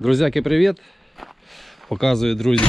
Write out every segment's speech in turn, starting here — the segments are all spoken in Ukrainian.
Друзяки, привіт! Показую, друзі.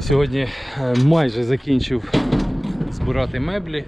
Сьогодні е, майже закінчив збирати меблі.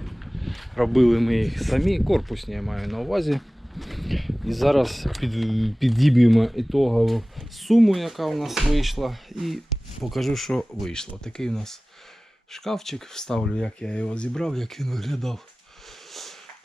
Робили ми їх самі, корпусні я маю на увазі. І зараз під, підіб'ємо ітогову суму, яка у нас вийшла, і покажу, що вийшло. Такий у нас шкафчик, вставлю, як я його зібрав, як він виглядав.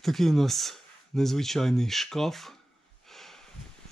Такий у нас незвичайний шкаф,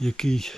який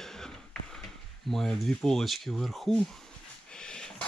має дві полочки вверху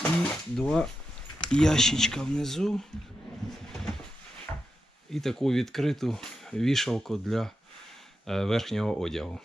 і два ящичка внизу. І таку відкриту вішалку для е, верхнього одягу.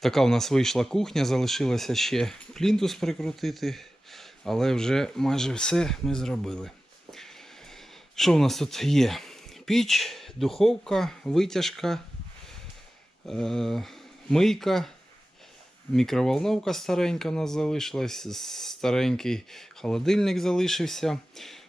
Така у нас вийшла кухня, залишилося ще плінтус прикрутити, але вже майже все ми зробили. Що у нас тут є? Піч, духовка, витяжка, е, мийка, мікроволновка старенька у нас залишилась, старенький холодильник залишився.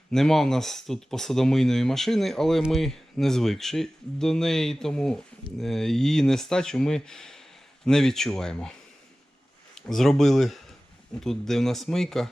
Нема в нас тут посудомийної машини, але ми не звикші до неї, тому е, її нестачу ми не відчуваємо. Зробили тут, де в нас мийка,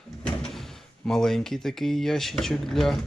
маленький такий ящичок для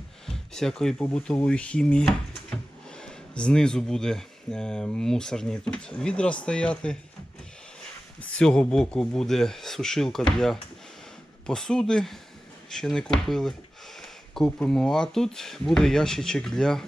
всякої побутової хімії. Знизу буде е, мусорні тут відра стояти. З цього боку буде сушилка для посуди. Ще не купили. Купимо. А тут буде ящичок для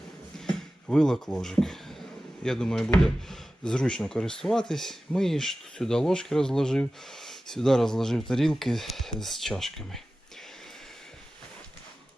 вилок ложок. Я думаю, буде зручно користуватись. Миєш, сюди ложки розложив, сюди розложив тарілки з чашками.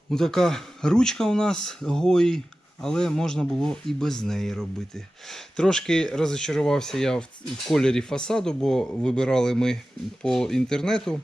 Ось така ручка у нас гої, але можна було і без неї робити. Трошки розочарувався я в кольорі фасаду, бо вибирали ми по інтернету.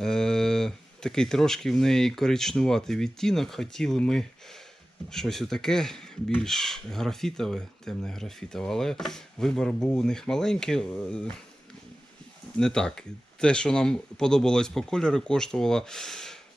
Е, такий трошки в неї коричнуватий відтінок. Хотіли ми щось таке, більш графітове, темне графітове, але вибір був у них маленький. е, Не так. Те, що нам подобалось по кольору, коштувало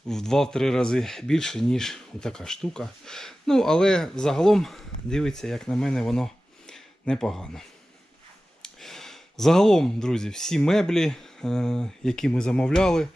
в 2-3 рази більше, ніж така штука. Ну, але загалом, дивиться, як на мене, воно непогано. Загалом, друзі, всі меблі, е, які ми замовляли,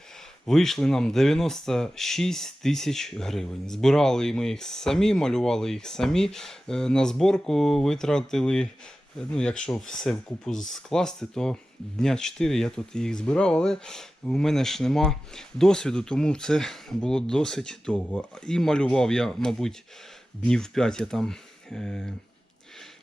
вийшли нам 96 тисяч гривень. Збирали ми їх самі, малювали їх самі. Е, На зборку витратили, ну, якщо все вкупу скласти, то дня 4 я тут їх збирав, але у мене ж нема досвіду, тому це було досить довго. І малював я, мабуть, днів 5 я там. Е,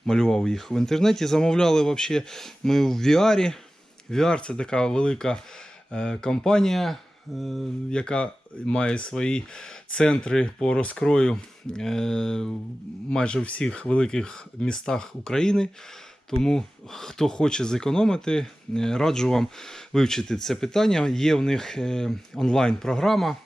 малював їх в інтернеті. Замовляли взагалі ми в VR. VR це така велика е, компанія, е, яка має свої центри по розкрою е, майже в всіх великих містах України. Тому хто хоче зекономити, е, раджу вам вивчити це питання. Є в них е, онлайн-програма.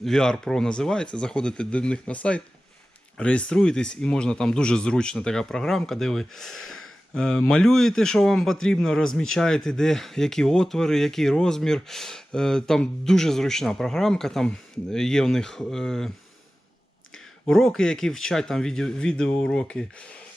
VR Pro називається. Заходите до них на сайт, реєструєтесь і можна там дуже зручна така програмка, де ви малюєте, що вам потрібно, розмічаєте, де які отвори, який розмір. Е, там дуже зручна програмка. Там є в них е, уроки, які вчать, там відеоуроки.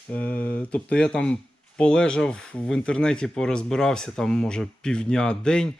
Е, тобто я там полежав в інтернеті, порозбирався там, може, півдня день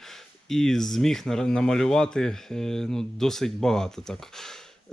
і зміг намалювати е, ну, досить багато так.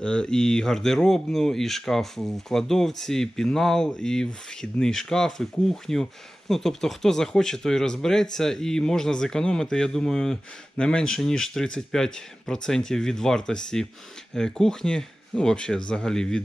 Е, І гардеробну, і шкаф в кладовці, і пінал, і вхідний шкаф, і кухню. Ну, тобто, хто захоче, той розбереться, і можна зекономити, я думаю, не менше ніж 35% від вартості е, кухні. Ну, взагалі, від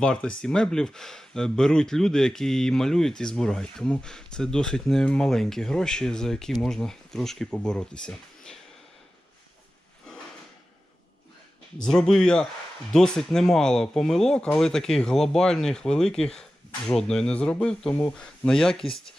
вартості меблів е, беруть люди, які її малюють і збирають. Тому це досить немаленькі гроші, за які можна трошки поборотися. Зробив я досить немало помилок, але таких глобальних, великих жодної не зробив, тому на якість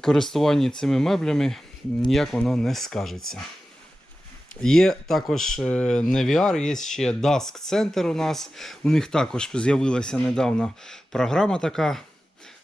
користування цими меблями ніяк воно не скажеться. Є також е, не VR, є ще Dusk Center у нас. У них також з'явилася недавно програма така,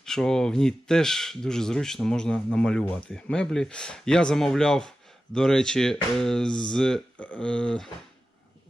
що в ній теж дуже зручно можна намалювати меблі. Я замовляв, до речі, е, з е,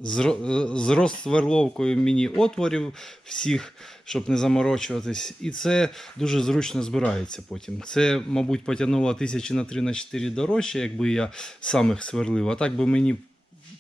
з, ро- з розсверловкою мені отворів всіх, щоб не заморочуватись. І це дуже зручно збирається потім. Це, мабуть, потягнуло тисячі на 3 на 4 дорожче, якби я сам їх сверлив. А так би мені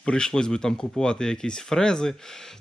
прийшлось би там купувати якісь фрези,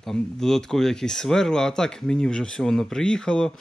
там додаткові якісь сверла. А так мені вже все воно приїхало.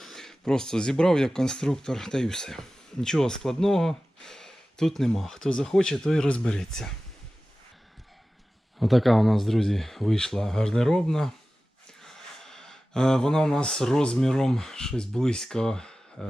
Просто зібрав як конструктор та й все. Нічого складного тут нема. Хто захоче, той розбереться. Отака у нас, друзі, вийшла гардеробна. Е, Вона у нас розміром щось близько е,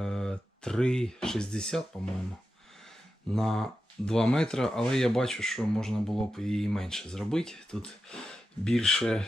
3,60, по-моєму, на 2 метри, але я бачу, що можна було б її менше зробити. Тут більше,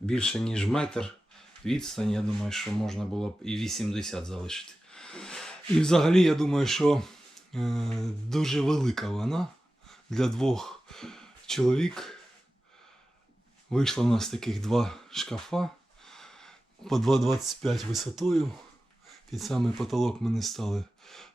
більше ніж метр відстань. Я думаю, що можна було б і 80 залишити. І взагалі, я думаю, що е, дуже велика вона для двох чоловік. Вийшло в нас таких два шкафа по 2,25 висотою. Під самий потолок ми не стали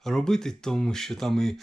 робити, тому що там і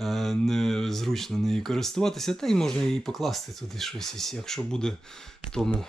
е, не зручно нею користуватися, та й можна її покласти туди щось, якщо буде в тому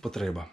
потреба.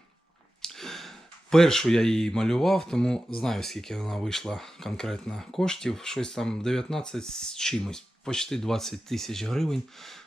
Першу я її малював, тому знаю, скільки вона вийшла конкретно коштів. Щось там 19 з чимось, почти 20 тисяч гривень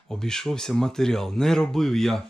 обійшовся матеріал. Не робив я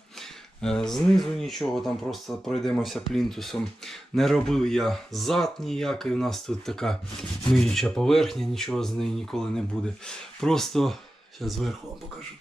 знизу нічого, там просто пройдемося плінтусом. Не робив я зад ніякий. У нас тут така миюча поверхня, нічого з неї ніколи не буде. Просто зараз зверху вам покажу.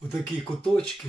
Отакі куточки.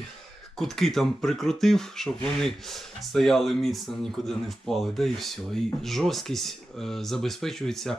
Кутки там прикрутив, щоб вони стояли міцно, нікуди не впали. Да і все. І жорсткість е, забезпечується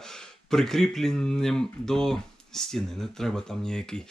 прикріпленням до стіни. Не треба там ніякий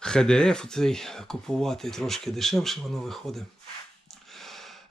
HDF цей купувати, трошки дешевше воно виходить.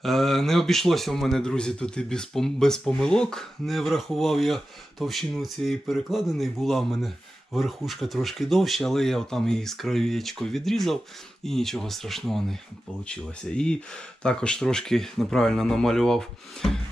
Е, Не обійшлося в мене, друзі, тут і без, помилок. Не врахував я товщину цієї перекладини. Була в мене верхушка трошки довша, але я там її з краєчку відрізав і нічого страшного не вийшло. І також трошки неправильно намалював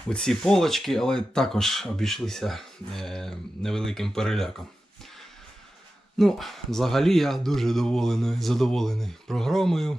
оці полочки, але також обійшлися е, невеликим переляком. Ну, взагалі я дуже доволений, задоволений програмою.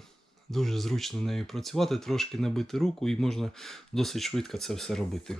Дуже зручно нею працювати, трошки набити руку і можна досить швидко це все робити.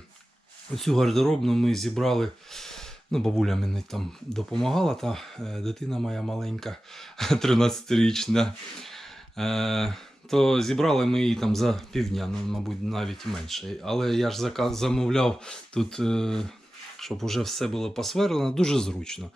Оцю гардеробну ми зібрали. Ну, бабуля мені там допомагала, та е, дитина моя маленька, 13-річна. Е, то зібрали ми її там за півдня, ну, мабуть, навіть менше. Але я ж замовляв тут, е, щоб уже все було посверлено, дуже зручно.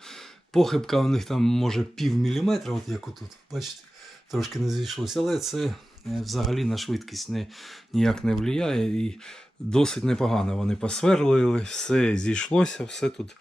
Похибка у них там може пів міліметра, от як отут, бачите, трошки не зійшлося, але це е, взагалі на швидкість не, ніяк не впливає. І досить непогано вони посверлили, все зійшлося, все тут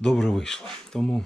добре вийшло. Тому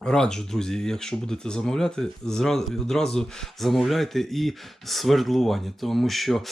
раджу, друзі, якщо будете замовляти, одразу замовляйте і свердлування, тому що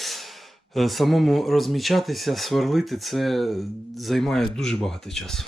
е, самому розмічатися, сверлити це займає дуже багато часу.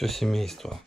Все семейство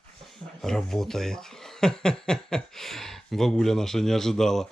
работает. Бабуля наша не ожидала.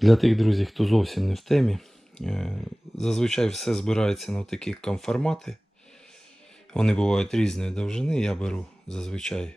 Для тих друзів, хто зовсім не в темі, е, зазвичай все збирається на такі конформати. Вони бувають різної довжини. Я беру зазвичай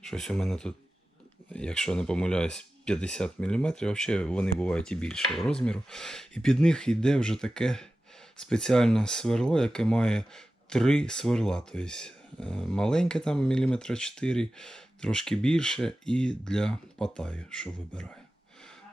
щось у мене тут, якщо не помиляюсь, 50 мм. Взагалі вони бувають і більшого розміру. І під них йде вже таке спеціальне сверло, яке має три сверла. Тобто е, маленьке там міліметра 4, трошки більше, і для патаю, що вибирає.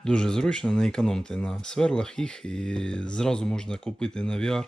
Дуже зручно, не економте на сверлах їх і зразу можна купити на VR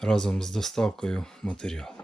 разом з доставкою матеріалу.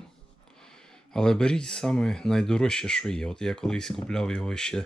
Але беріть саме найдорожче, що є. От я колись купляв його ще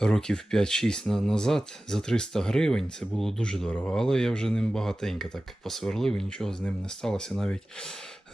років 5-6 назад за 300 гривень. Це було дуже дорого. Але я вже ним багатенько так посверлив і нічого з ним не сталося. Навіть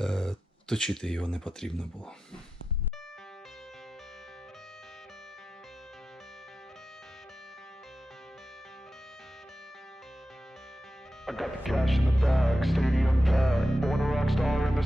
е, точити його не потрібно було. Got the cash in the bag,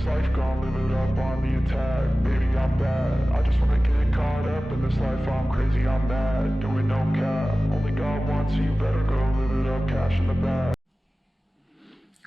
this life, gonna live it up on the attack. Baby, I'm bad. I just wanna get caught up in this life. I'm crazy, I'm mad. Doing no cap. Only God wants you, better go live it up. Cash in the bag.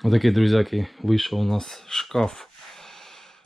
Отакий, друзяки, вийшов у нас шкаф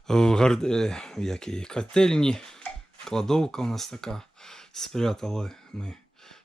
в гард... е, в якій котельні. кладовка у нас така. Спрятали ми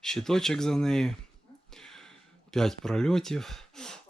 щиточок за нею. 5 прольотів.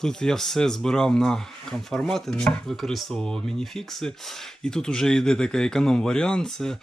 Тут я все збирав на конформати, не використовував мініфікси. І тут вже йде такий економ-варіант. Це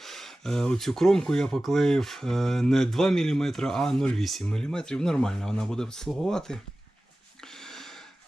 е, оцю кромку я поклеїв е, не 2 мм, а 0,8 мм. Нормально вона буде слугувати.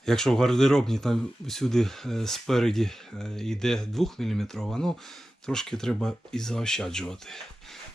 Якщо в гардеробні там всюди е, спереді е, йде 2 мм, ну трошки треба і заощаджувати.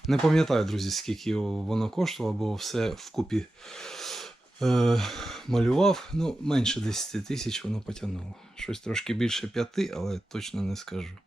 Не пам'ятаю, друзі, скільки воно коштувало, бо все вкупі е, малював. Ну, менше 10 тисяч воно потягнуло. Щось трошки більше 5, але точно не скажу.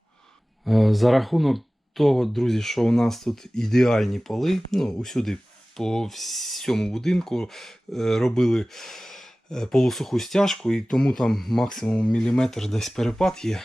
Е, за рахунок того, друзі, що у нас тут ідеальні поли, ну, усюди по всьому будинку е, робили полусуху стяжку, і тому там максимум міліметр десь перепад є.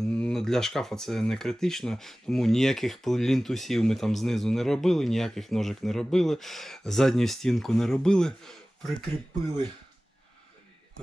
Ну, Для шкафа це не критично, тому ніяких плінтусів ми там знизу не робили, ніяких ножик не робили, задню стінку не робили, прикріпили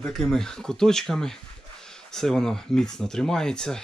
такими куточками. Все воно міцно тримається.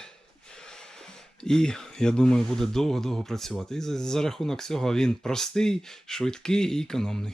І я думаю, буде довго-довго працювати. І за, за рахунок цього він простий, швидкий і економний.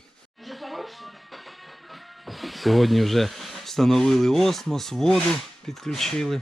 Сьогодні вже встановили осмос, воду підключили.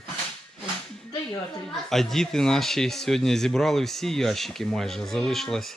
А діти наші сьогодні зібрали всі ящики майже, залишилось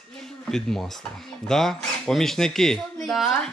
під масло. Да? Помічники, Да.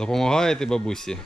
Допомагаєте бабусі?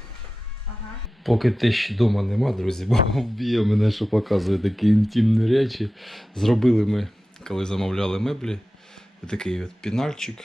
Ага. Поки тещі вдома нема, друзі, бо вб'є мене, що показує такі інтимні речі. Зробили ми, коли замовляли меблі, такий от пінальчик.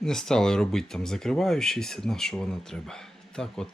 Не стали робити там закриваючийся, на що воно треба. Так от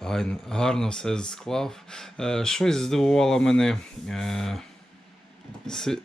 гарно, гарно все склав. Е, щось здивувало мене е, с-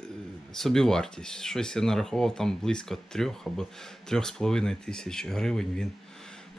собівартість. Щось я нарахував там близько трьох або трьох з половиною тисяч гривень він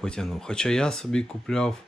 потягнув. Хоча я собі купляв,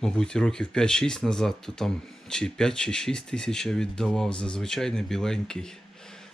мабуть, років 5-6 назад, то там чи 5 чи 6 тисяч я віддавав за звичайний біленький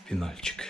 пінальчик.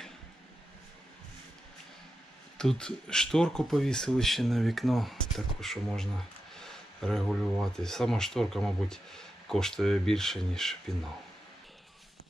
Тут шторку повісили ще на вікно, таку, що можна регулювати. Сама шторка, мабуть, коштує більше, ніж пінал.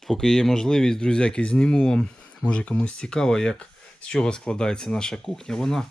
Поки є можливість, друзяки, зніму вам, може комусь цікаво, як з чого складається наша кухня. Вона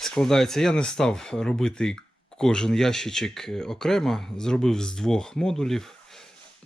складається. Я не став робити кожен ящичок е, окремо, зробив з двох модулів.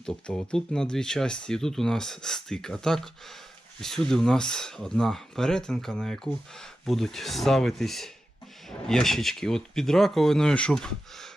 Тобто отут на дві часті, і тут у нас стик. А так, всюди у нас одна перетинка, на яку будуть ставитись ящички. От під раковиною, щоб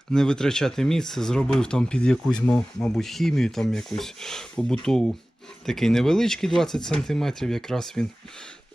не витрачати місце, зробив там під якусь, мабуть, хімію, там якусь побутову. Такий невеличкий 20 см, якраз він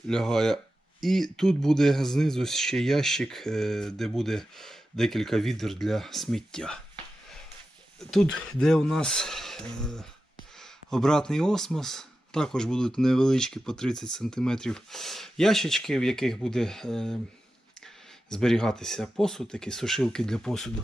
лягає. І тут буде знизу ще ящик, е, де буде декілька відер для сміття. Тут, де у нас е, обратний осмос, також будуть невеличкі по 30 см ящички, в яких буде е, зберігатися посуд, такі сушилки для посуду.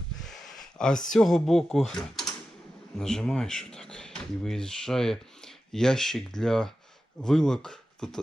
А з цього боку нажимаєш отак і виїжджає ящик для вилок та, та,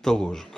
та ложок.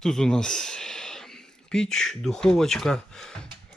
Тут у нас піч, духовочка.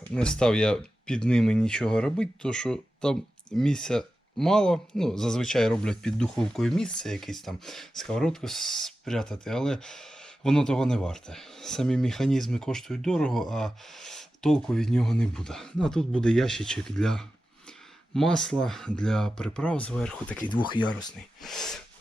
Не став я під ними нічого робити, тому що там місця мало. Ну, зазвичай роблять під духовкою місце, якесь там сковородку спрятати, але воно того не варте. Самі механізми коштують дорого, а толку від нього не буде. Ну, а тут буде ящичок для масла, для приправ зверху, такий двохярусний.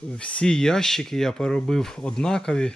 Всі ящики я поробив однакові.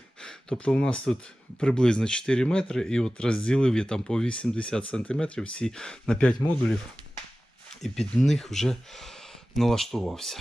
Тобто у нас тут приблизно 4 метри, і от розділив я там по 80 см всі на 5 модулів, і під них вже налаштувався.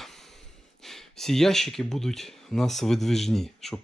Всі ящики будуть у нас видвижні, щоб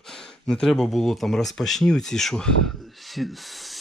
не треба було там розпашні, оці, що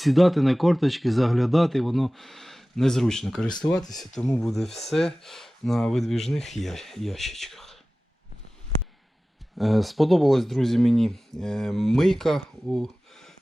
сідати на корточки, заглядати, воно незручно користуватися, тому буде все на видвіжних ящичках. Е, Сподобалась, друзі, мені е, мийка у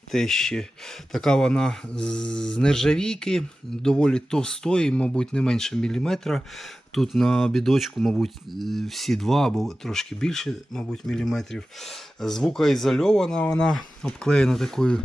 тещі. Така вона з нержавійки, доволі товстої, мабуть, не менше міліметра. Тут на бідочку, мабуть, е, всі два або трошки більше, мабуть, міліметрів. Звукоізольована вона, обклеєна такою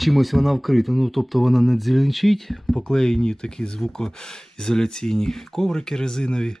чимось вона вкрита. Ну, тобто вона не дзеленчить, поклеєні такі звукоізоляційні коврики резинові.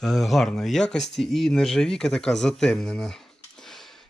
гарної якості і нержавіка така затемнена.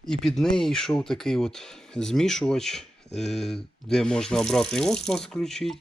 І під неї йшов такий от змішувач, е, де можна обратний осмос включити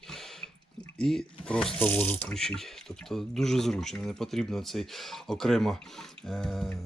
і просто воду включити. Тобто дуже зручно, не потрібно цей окремо е,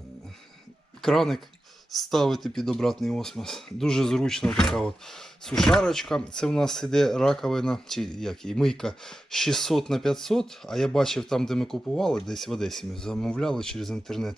краник ставити під обратний осмос. Дуже зручно така от сушарочка. Це в нас іде раковина, чи як її, мийка 600 на 500, а я бачив там, де ми купували, десь в Одесі ми замовляли через інтернет.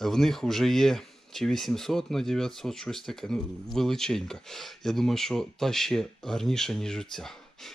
В них вже є чи 800 на 900, щось таке, ну, величенька. Я думаю, що та ще гарніша, ніж оця.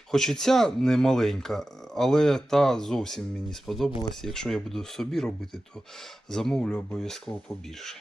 Хоч і ця не маленька, але та зовсім мені сподобалася. Якщо я буду собі робити, то замовлю обов'язково побільше.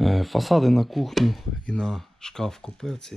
Е, Фасади на кухню і на шкаф купе. Це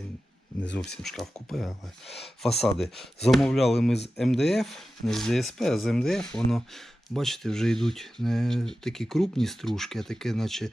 не зовсім шкаф купе, але фасади. Замовляли ми з МДФ, не з ДСП, а з МДФ. Воно, бачите, вже йдуть не такі крупні стружки, а таке, наче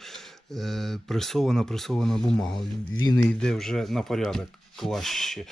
е, пресована, пресована бумага. Він йде вже на порядок краще.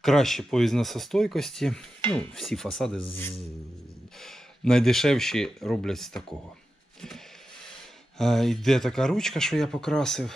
Краще по ізносостойкості. Ну, всі фасади з... найдешевші роблять з такого. Йде така ручка, що я покрасив.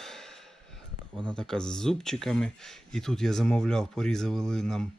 Вона така з зубчиками. І тут я замовляв, порізали нам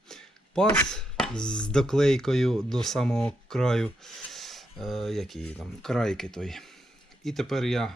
паз з доклейкою до самого краю. Е, як там, крайки той. І тепер я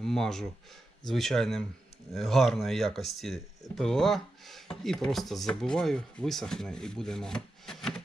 мажу звичайним е, гарної якості ПВА і просто забиваю, висохне і будемо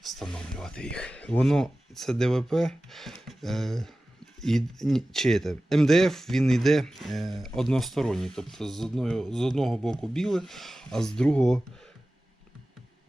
встановлювати їх. Воно це ДВП. Е, і, чи це, МДФ він йде е, односторонній, тобто з, одної, з одного боку біле, а з другого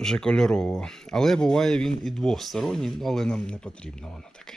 вже кольорового. Але буває він і двосторонній, але нам не потрібно воно таке.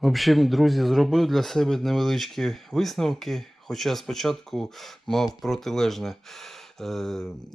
В общем, друзі, зробив для себе невеличкі висновки, хоча спочатку мав протилежне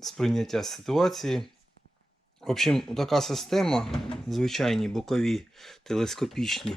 сприйняття ситуації. В общем, така система, звичайні бокові телескопічні.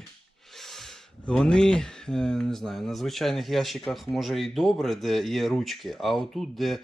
Вони, е, не знаю, на звичайних ящиках може і добре, де є ручки, а отут, де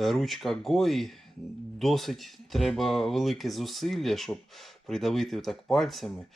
е, ручка гої, досить треба велике зусилля, щоб придавити так пальцями,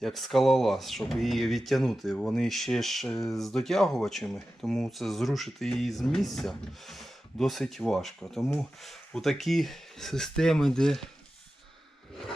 як скалолаз, щоб її відтягнути. Вони ще ж е, з дотягувачами, тому це зрушити її з місця досить важко. Тому у такі системи, де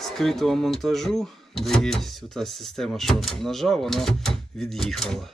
скритого монтажу, де є та система, що нажав, воно від'їхало.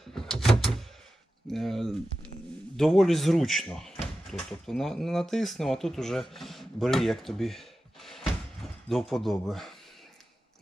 Е, Доволі зручно. Тобто натиснув, а тут уже бери, як тобі до вподоби.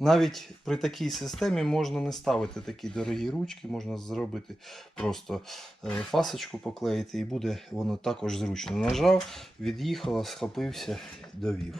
Навіть при такій системі можна не ставити такі дорогі ручки, можна зробити просто е, фасочку поклеїти і буде воно також зручно. Нажав, від'їхало, схопився, довів.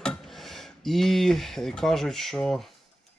І е, кажуть, що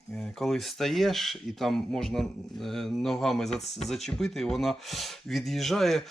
е, коли стаєш і там можна ногами зачепити, вона від'їжджає.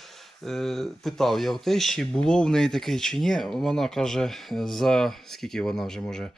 Питав я в тещі, було в неї таке чи ні. Вона каже, за скільки вона вже може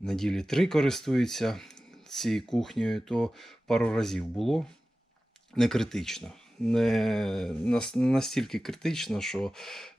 неділі три користується цією кухнею, то пару разів було. Не критично. Не настільки критично, що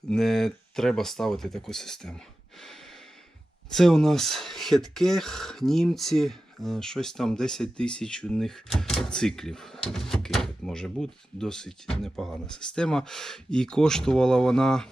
не треба ставити таку систему. Це у нас хеткех, німці, е, щось там 10 тисяч у них циклів. Таких може бути досить непогана система. І коштувала вона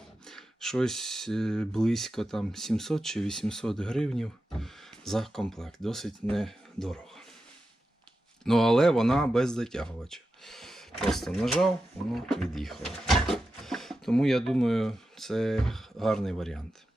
щось е, близько там 700 чи 800 гривнів за комплект. Досить недорого. Ну, але вона без дотягувача. Просто нажав, воно від'їхало. Тому я думаю, це гарний варіант.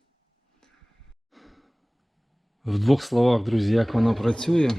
В двох словах, друзі, як вона працює.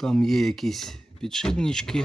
Там є якісь підшипнички.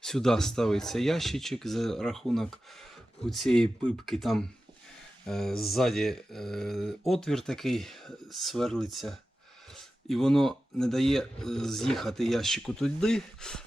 Сюди ставиться ящичок за рахунок у цієї пипки. Там е, ззаді е, отвір такий сверлиться. І воно не дає е, з'їхати ящику туди.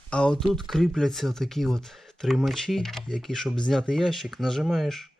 А отут кріпляться такі от тримачі, які, щоб зняти ящик, нажимаєш,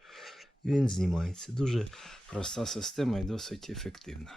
і він знімається. Дуже проста система і досить ефективна.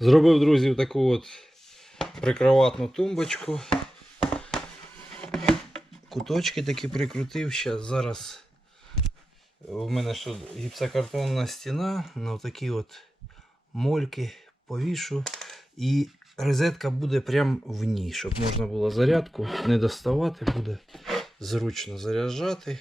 Зробив, друзі, таку от прикроватну тумбочку. Куточки такі прикрутив. Ще зараз в мене що гіпсокартонна стіна на такі от мольки повішу. І розетка буде прямо в ній, щоб можна було зарядку не доставати, буде зручно заряджати.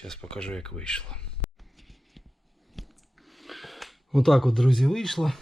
Зараз покажу, як вийшло. Отак от, друзі, вийшло.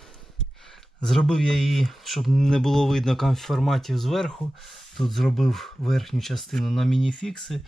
Зробив я її, щоб не було видно конформатів зверху. Тут зробив верхню частину на мініфікси,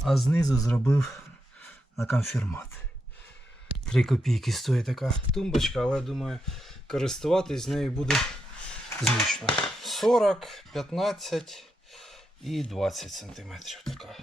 а знизу зробив на конфірмат. 3 копійки стоїть така тумбочка, але думаю, користуватись нею буде зручно. 40, 15 і 20 сантиметрів така.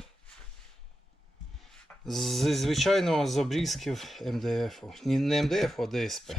З звичайного з обрізків МДФ. Ні, не МДФ, а ДСП.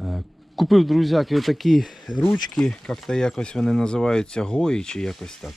Е, Купив друзяки такі ручки, як-то якось вони називаються гої чи якось так.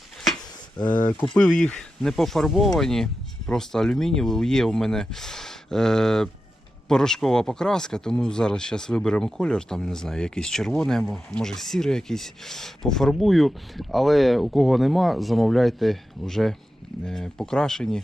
Е, Купив їх не пофарбовані, просто алюмінієві. Є у мене е, порошкова покраска, тому зараз зараз виберемо колір, там не знаю, якийсь червоний або може сірий якийсь пофарбую. Але у кого нема, замовляйте вже е, покрашені,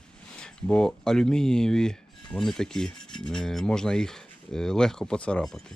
бо алюмінієві вони такі, е, можна їх е, легко поцарапати.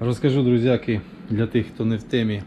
Розкажу, друзяки, для тих, хто не в темі,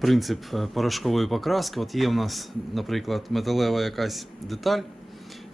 принцип порошкової покраски. От є у нас, наприклад, металева якась деталь,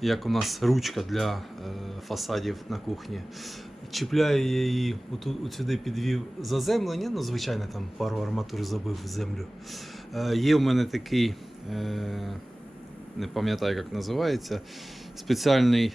як у нас ручка для е, фасадів на кухні. Чіпляю я її от сюди підвів заземлення, ну, звичайно, там пару арматур забив в землю. Е, є у мене такий, е, не пам'ятаю, як називається, спеціальний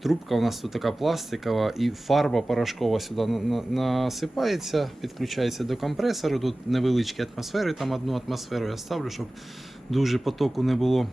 трубка. У нас тут така пластикова, і фарба порошкова сюди на- на- насипається, підключається до компресору. Тут невеличкі атмосфери, там одну атмосферу я ставлю, щоб дуже потоку не було.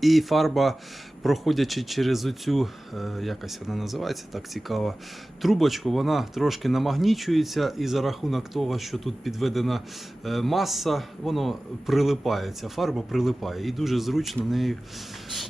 І фарба, проходячи через оцю, е, якось вона називається, так цікаво, трубочку, вона трошки намагнічується, і за рахунок того, що тут підведена е, маса, воно прилипає, ця фарба прилипає. І дуже зручно нею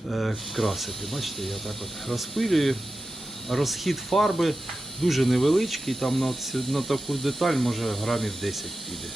е, красити. Бачите, я так от розпилюю. Розхід фарби дуже невеличкий, там на, на таку деталь може грамів 10 піде.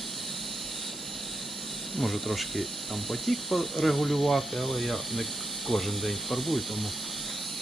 Можу трошки там потік порегулювати, але я не кожен день фарбую, тому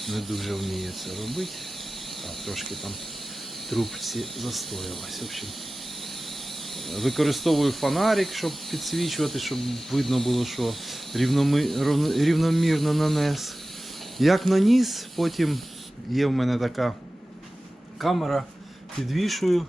не дуже вмію це робити. Так, трошки там трубці застоялась. В общем, використовую фонарик, щоб підсвічувати, щоб видно було, що рівномірно нанес. Як наніс, потім є в мене така камера, підвішую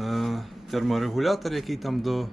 е, терморегулятор, який там до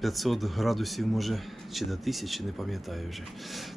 500 градусів може, чи до тисячі, не пам'ятаю вже.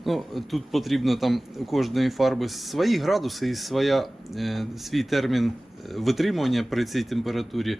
Ну, тут потрібно там у кожної фарби свої градуси і своя, е, свій термін е, витримування при цій температурі.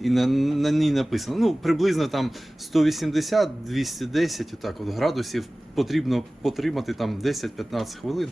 І на, на ній написано. Ну, приблизно там 180-210 отак от градусів потрібно потримати там 10-15 хвилин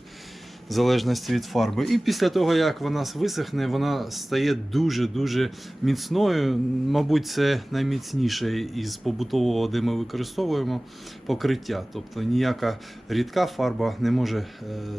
в залежності від фарби. І після того, як вона висохне, вона стає дуже-дуже міцною. Мабуть, це найміцніше із побутового, де ми використовуємо покриття. Тобто ніяка рідка фарба не може е,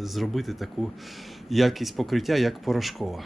зробити таку якість покриття, як порошкова.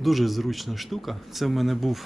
Дуже зручна штука. Це в мене був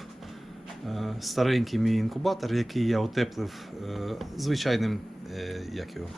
е, старенький мій інкубатор, який я утеплив е, звичайним як його,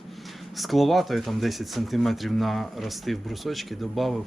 скловатою, там 10 см наростив брусочки, додав.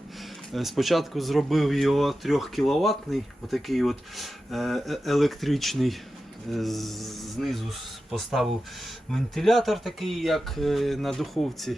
Спочатку зробив його 3 кВт, отакий от е, е- електричний. Е, Знизу поставив вентилятор, такий, як е, на духовці,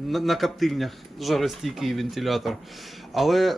на коптильнях жаростійкий вентилятор. Але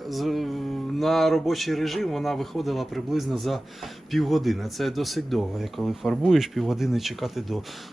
на робочий режим вона виходила приблизно за півгодини. Це досить довго. Я коли фарбуєш, півгодини чекати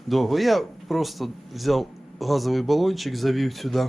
довго. Я просто взяв газовий балончик, завів сюди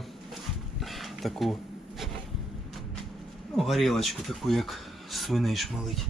таку ну, горілочку, таку, як свиней шмалить.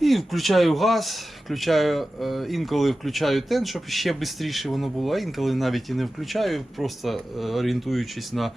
І включаю газ, включаю, е, інколи включаю тен, щоб ще швидше воно було, а інколи навіть і не включаю, просто е, орієнтуючись на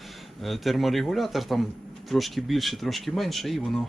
е, терморегулятор, там трошки більше, трошки менше, і воно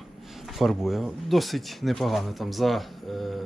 фарбує. Досить непогано. Там за,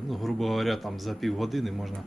ну, грубо говоря, там за півгодини можна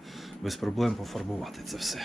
без проблем пофарбувати це все.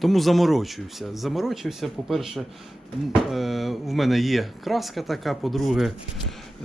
Тому заморочуюся. Заморочився, по-перше, в мене є краска така, по-друге,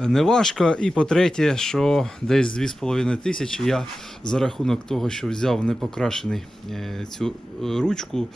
е, не важко. І по-третє, що десь 2,5 тисячі я за рахунок того, що взяв непокрашений е, цю е, ручку,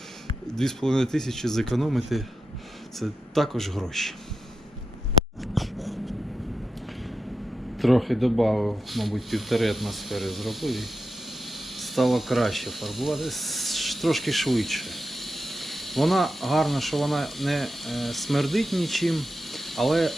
2,5 тисячі зекономити це також гроші. Трохи додав, мабуть, півтори атмосфери зробив і стало краще фарбувати, трошки швидше. Вона гарна, що вона не е, смердить нічим, але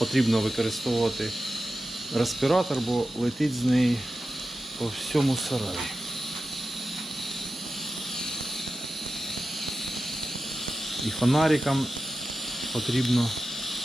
потрібно використовувати респіратор, бо летить з неї по всьому сараї. І фонариком потрібно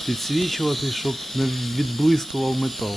підсвічувати, щоб не відблискував метал.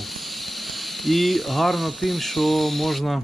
І гарно тим, що можна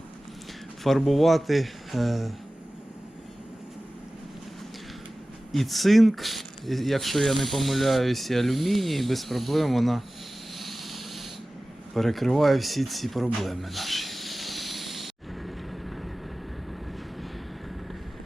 фарбувати е, і цинк, якщо я не помиляюсь, і алюміній, без проблем вона перекриває всі ці проблеми наші.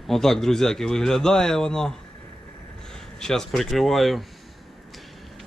Отак, друзяки, виглядає воно. Зараз прикриваю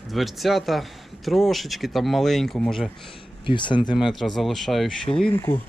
дверцята трошечки, там маленьку, може пів сантиметра залишаю щілинку,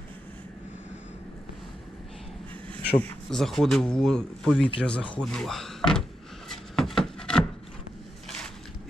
щоб заходив повітря заходило.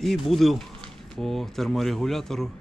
І буду по терморегулятору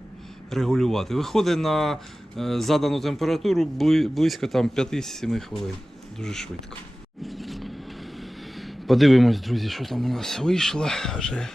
регулювати. Виходить на е, задану температуру близько 5-7 хвилин. Дуже швидко. Подивимось, друзі, що там у нас вийшло. Вже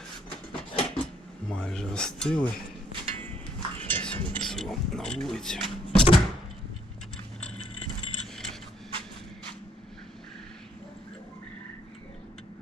майже остили. Зараз винесу вам на вулицю.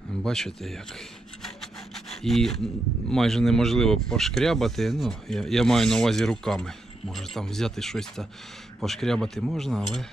Бачите як? І майже неможливо пошкрябати. Ну, я, я маю на увазі руками. Може там взяти щось та пошкрябати можна, але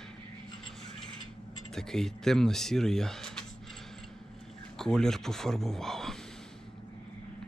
такий темно-сірий я колір пофарбував.